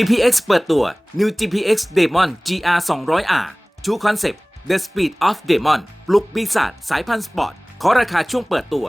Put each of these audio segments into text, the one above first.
GPX เปิดตัว New GPX Demon GR 200R True Concept The Speed of Demon ปลุกปีศาจสายพันธุ์สปอร์ต ขอราคาช่วงเปิดตัว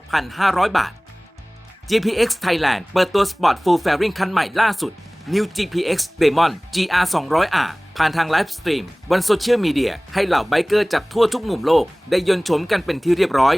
76,500 บาท GPX Thailand เปิดตัว Sport Full Fairing คันใหม่ล่าสุด New GPX Demon GR 200R ผ่านทางไลฟ์สตรีมบนโซเชียลมีเดียให้เหล่าไบเกอร์จากทั่วทุกมุมโลกได้ยนต์ชมกันเป็นที่เรียบร้อย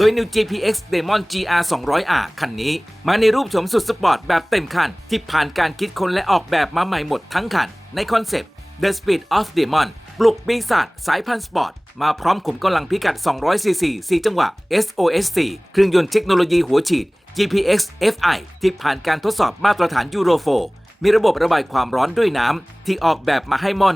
โดย New GPX Demon GR 200R คันนี้ มาในรูปโฉมสุดสปอร์ตแบบเต็มคัน ที่ผ่านการคิดค้นและออกแบบมาใหม่หมดทั้งคัน ในคอนเซปต์ The Speed of Demon ปลุกปีศาจสายพันธุ์สปอร์ต มาพร้อมขุมกำลังพิกัด 200 cc 4 จังหวะ SOS4 เครื่องยนต์เทคโนโลยีหัวฉีด GPX FI ที่ผ่านการทดสอบมาตรฐานยูโร4มีระบบระบายความร้อนด้วยน้ำ ที่ออกแบบมาให้หม้อ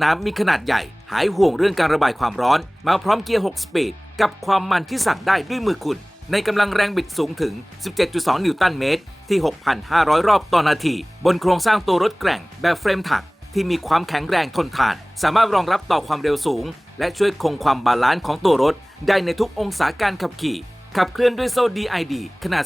น้ำมีขนาดใหญ่ หายห่วงเรื่องการระบายความร้อน มาพร้อมเกียร์ 6 สปีด กับความมันที่สั่งได้ด้วยมือคุณ ในกำลังแรงบิดสูงถึง 17.2 นิวตันเมตร ที่ 6,500 รอบต่อนาที บนโครงสร้างตัวรถแกร่งแบบเฟรมถักที่มีความแข็งแรงทนทาน สามารถรองรับต่อความเร็วสูง และช่วยคงความบาลานซ์ของตัวรถ ได้ในทุกองศาการขับขี่ ขับเคลื่อนด้วยโซ่ DID ขนาด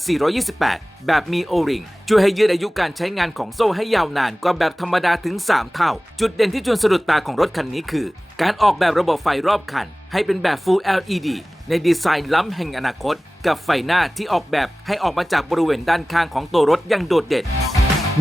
428 แบบมีโอริงช่วยให้ยืดอายุการใช้งานของโซ่ให้ยาวนานกว่าแบบธรรมดาถึง 3 เท่า จุดเด่นที่จวนสะดุดตาของรถคันนี้คือ การออกแบบระบบไฟรอบคัน ให้เป็นแบบ Full LED ในดีไซน์ล้ำแห่งอนาคต กับไฟหน้าที่ออกแบบให้ออกมาจากบริเวณด้านข้างของตัวรถอย่างโดดเด่น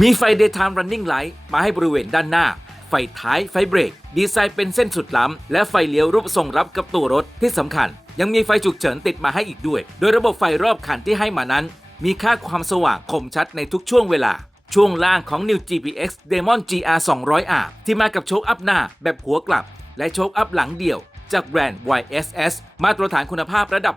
มีไฟ Daytime Running Light มาให้บริเวณด้านหน้า ไฟท้ายไฟเบรก ดีไซน์เป็นเส้นสุดล้ำ และไฟเลี้ยวรูปทรงรับกับตัวรถที่สำคัญ ยังมีไฟฉุกเฉินติดมาให้อีกด้วย โดยระบบไฟรอบคันที่ให้มานั้น มีค่าความสว่างคมชัดในทุกช่วงเวลาช่วงล่างของ New GPX Demon GR 200R ที่มากับโชคอัพหน้าแบบหัวกลับ และโชคอัพหลังเดี่ยว จากแบรนด์ YSS มาตรฐานคุณภาพระดับ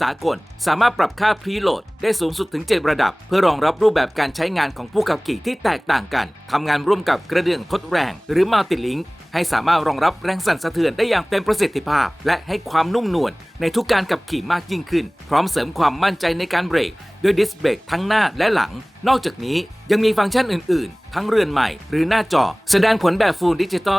สากล สามารถปรับค่าพรีโหลดได้สูงสุดถึง 7 ระดับ เพื่อรองรับรูปแบบการใช้งานของผู้ขับขี่ที่แตกต่างกันทำงานร่วมกับกระเดื่องทดแรง หรือมัลติลิงก์ ให้สามารถรองรับแรงสั่นสะเทือนได้อย่างเต็มประสิทธิภาพ และให้ความนุ่มนวลในทุกการขับขี่มากยิ่งขึ้น พร้อมเสริมความมั่นใจในการเบรกด้วยดิสเบรกทั้งหน้าและหลัง นอกจากนี้ยังมีฟังก์ชันอื่น ๆ ทั้งเรือนใหม่หรือหน้าจอ แสดงผลแบบ Full Digital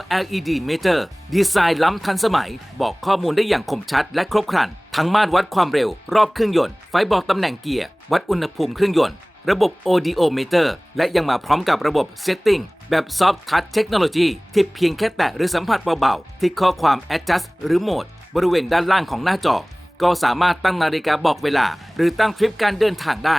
LED Meter ดีไซน์ล้ำทันสมัย บอกข้อมูลได้อย่างคมชัดและครบครัน ทั้งมาตรวัดความเร็ว รอบเครื่องยนต์ ไฟบอกตำแหน่งเกียร์ วัดอุณหภูมิเครื่องยนต์ ระบบ Audio Meter และยังมาพร้อมกับระบบ Setting แบบ Soft Touch Technology ที่เพียงแค่แตะหรือสัมผัสเบาๆ ที่ข้อความ Adjust หรือโหมดบริเวณด้านล่างของหน้าจอ ก็สามารถตั้งนาฬิกาบอกเวลา หรือตั้งทริปการเดินทางได้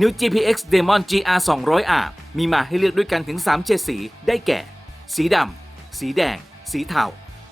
New GPX Demon GR 200R มีมาให้เลือกด้วยกันถึง 3 เฉดสี ได้แก่ สีดำ สีแดง สีเทา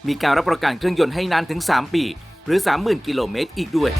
มีการรับประกันเครื่องยนต์ให้นานถึง 3 ปี หรือ 30,000 กิโลเมตรอีกด้วย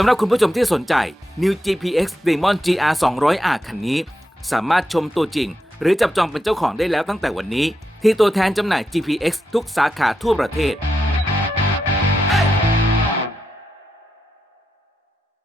สำหรับคุณผู้ชมที่สนใจ New GPX Demon GR 200R คันนี้ สามารถชมตัวจริง หรือจับจองเป็นเจ้าของได้แล้วตั้งแต่วันนี้ ที่ตัวแทนจำหน่าย GPX ทุกสาขาทั่วประเทศ